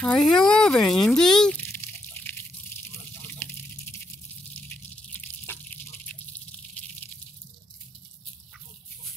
Hi, hello there, Indy.